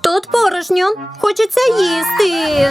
Тут порожньо. Хочеться їсти.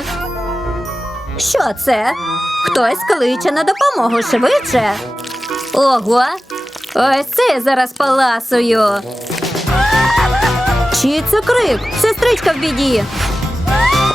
Що це? Хтось кличе на допомогу швидше. Ого! Ось це зараз паласую. Чий це крик? Сестричка в біді.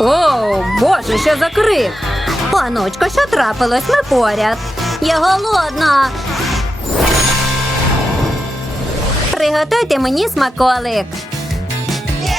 О, боже, що за крик? Паночко, що трапилось? Ми поряд. Я голодна. Приготуйте мені смаколик.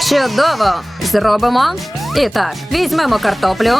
Чудово! Зробимо. І так, візьмемо картоплю.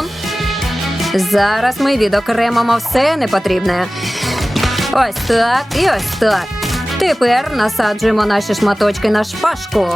Зараз ми відокремимо все непотрібне. Ось так і ось так. Тепер насаджуємо наші шматочки на шпажку.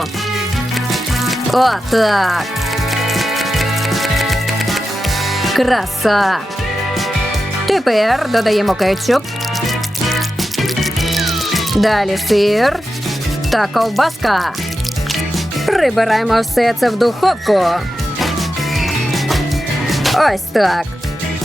Отак. Краса. Тепер додаємо кетчуп. Далі сир та ковбаска. Прибираємо все це в духовку. Ось так.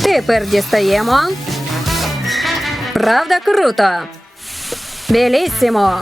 Тепер дістаємо. Правда круто. Білісімо.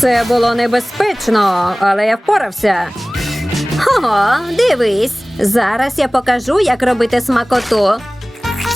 Це було небезпечно, але я впорався. Ого, дивись. Зараз я покажу, як робити смакоту.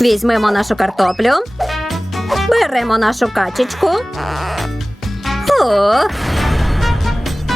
Візьмемо нашу картоплю. Беремо нашу качечку. О.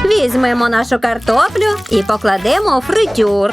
Візьмемо нашу картоплю і покладемо у фритюр.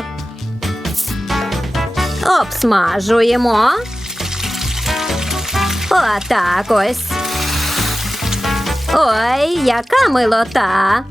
Обсмажуємо. Отак ось. Ой, яка милота.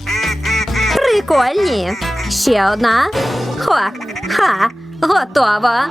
Прикольні. Ще одна. Ха, ха, готова.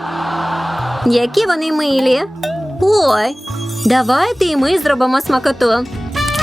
Які вони милі. Ой, давайте і ми зробимо смакоту.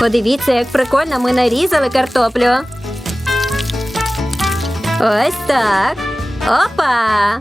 Подивіться, як прикольно ми нарізали картоплю. Ось так. Опа.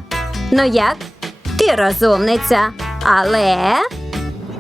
Ну як? Ти розумниця. Але.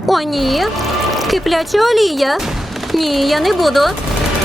О, ні. Кипляча олія. Ні, я не буду.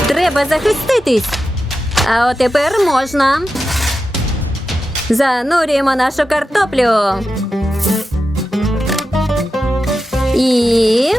Треба захиститись. А от тепер можна. Занурюємо нашу картоплю. І.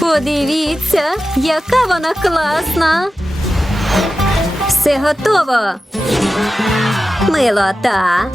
Подивіться, яка вона класна. Все готово. Милота.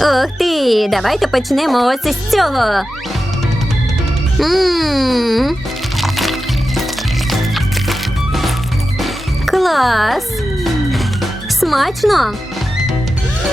Ух ти, давайте почнемо ось із цього. Мм. Клас. Смачно.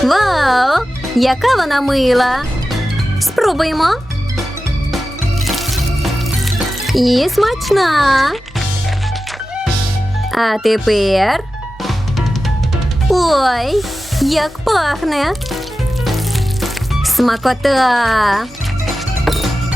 Вау! Яка вона мила. Спробуємо. І смачна. А тепер. Ой, як пахне. Смакота.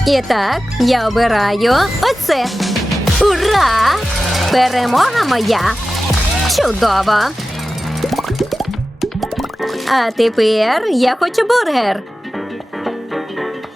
І так, я обираю оце. Ура! Перемога моя! Чудово! А тепер я хочу бургер.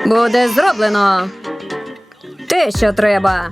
Буде зроблено. Те, що треба.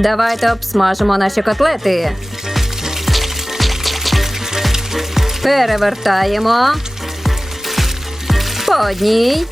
Давайте обсмажимо наші котлети. Перевертаємо. По одній.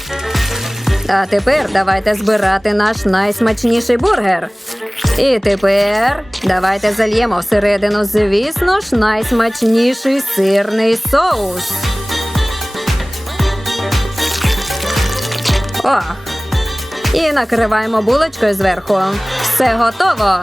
А тепер давайте збирати наш найсмачніший бургер. І тепер давайте зальємо всередину, звісно ж, найсмачніший сирний соус. Ох. І накриваємо булочкою зверху. Все готово.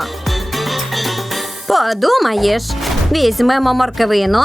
Подумаєш, візьмемо морквину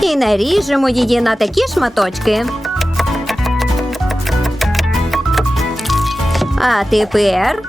і наріжемо її на такі шматочки. А тепер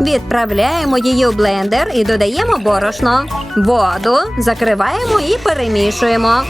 відправляємо її у блендер і додаємо борошно, воду, закриваємо і перемішуємо.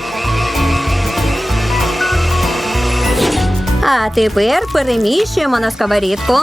А тепер перемішуємо на сковорідку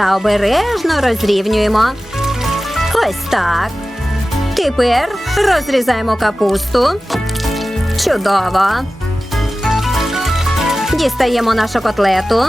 та обережно розрівнюємо. Ось так. Тепер розрізаємо капусту. Чудово. Дістаємо нашу котлету.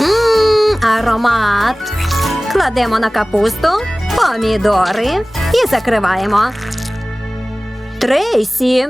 Мм, аромат. Кладемо на капусту, помідори і закриваємо. Трейсі.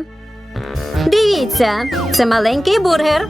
Дивіться, це маленький бургер.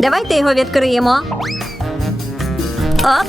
Давайте його відкриємо. Оп.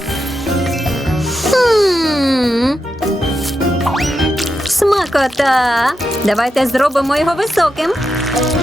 Смакота! Давайте зробимо його високим.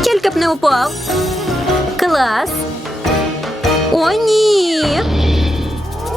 Тільки б не упав. Клас. О, ні.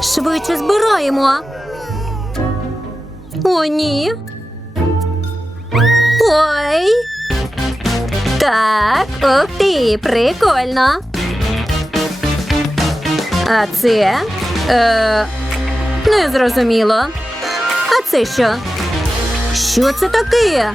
Швидше збираємо. О, ні. Ой. Так, ух ти, прикольно. А це? Е, не зрозуміло. А це що? Що це таке?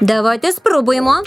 Давайте спробуємо.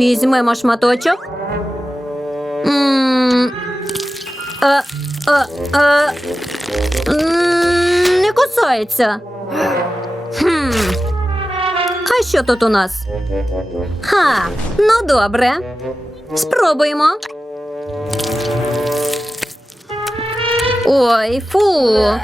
Візьмемо шматочок. А, а, а, не кусається. А що тут у нас? Ха, ну добре. Спробуємо. Ой, фу.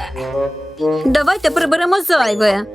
Давайте приберемо зайве.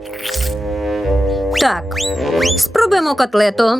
Так, спробуємо котлету.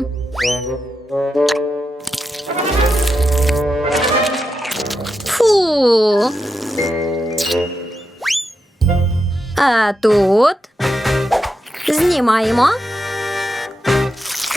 Фу. А тут знімаємо.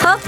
Хоп.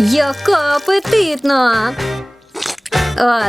Яка апетитна. А,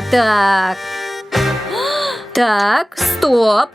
так. Стоп.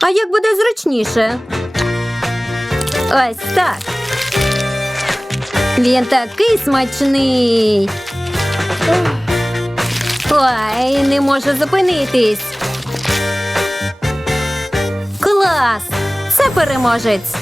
А як буде зручніше? Ось так. Він такий смачний. Ой, не можу зупинитись. Клас! Це переможець.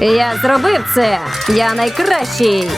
Я зробив це. Я найкращий.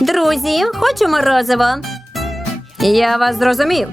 Друзі, хочу морозиво. Я вас зрозумів.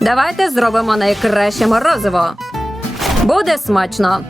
Давайте зробимо найкраще морозиво. Буде смачно.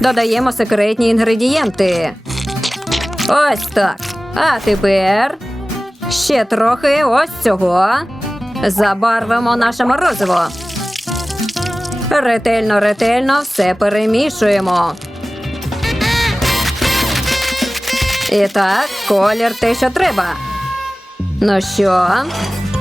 Додаємо секретні інгредієнти. Ось так. А тепер ще трохи ось цього. Забарвимо наше морозиво. Ретельно, ретельно все перемішуємо. І так, колір те, що треба. Ну що,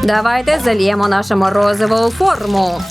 давайте зальємо наше морозиво у форму.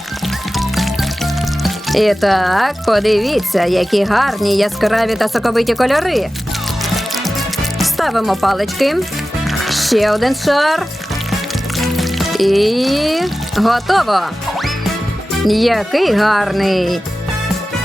І так, подивіться, які гарні яскраві та соковиті кольори. Ставимо палички. Ще один шар. І готово. Який гарний.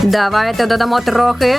Давайте додамо трохи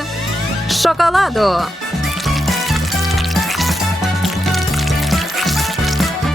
шоколаду.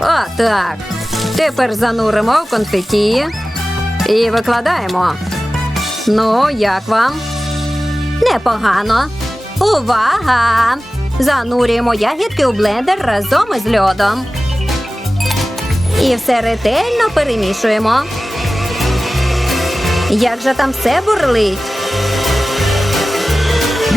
О, так. Тепер зануримо в конфеті і викладаємо. Ну, як вам? Непогано. Увага! Занурюємо ягідки у блендер разом із льодом. І все ретельно перемішуємо. Як же там все бурлить?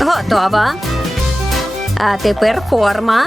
Готово. А тепер форма.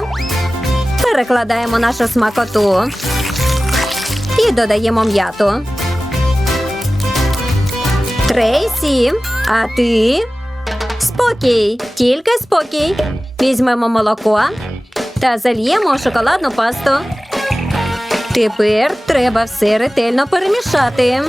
Перекладаємо нашу смакоту і додаємо м'яту. Трейсі, а ти? Спокій, тільки спокій. Візьмемо молоко та зальємо шоколадну пасту. Тепер треба все ретельно перемішати.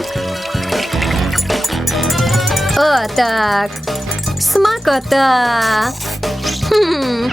Отак. Смакота. Хм.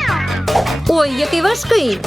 Ой, який важкий.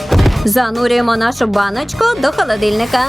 Занурюємо нашу баночку до холодильника.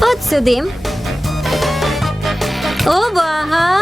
От сюди. Увага!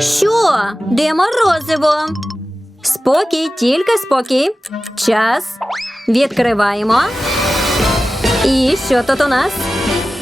Що? Де морозиво? Спокій, тільки спокій. Час. Відкриваємо. І що тут у нас?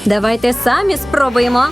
Давайте самі спробуємо.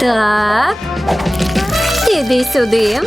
Так. Іди сюди.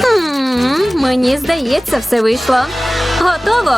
Хм, мені здається, все вийшло. Готово.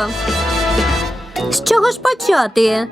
З чого ж почати?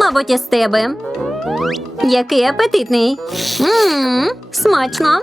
Мабуть, із тебе. Який апетитний. Мм, смачно.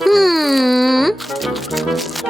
Мм.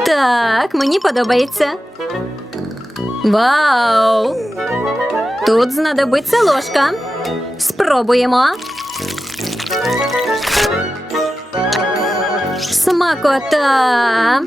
Так, мені подобається. Вау! Тут знадобиться ложка. Спробуємо. Смакота.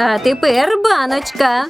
А тепер баночка.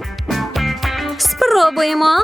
Спробуємо.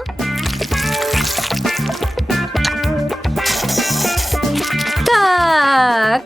Так.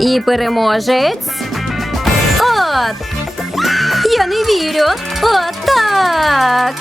І переможець. От. Я не вірю. От так.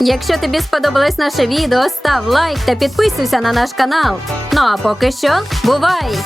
Якщо тобі сподобалось наше відео, став лайк та підписуйся на наш канал. Ну а поки що, бувай!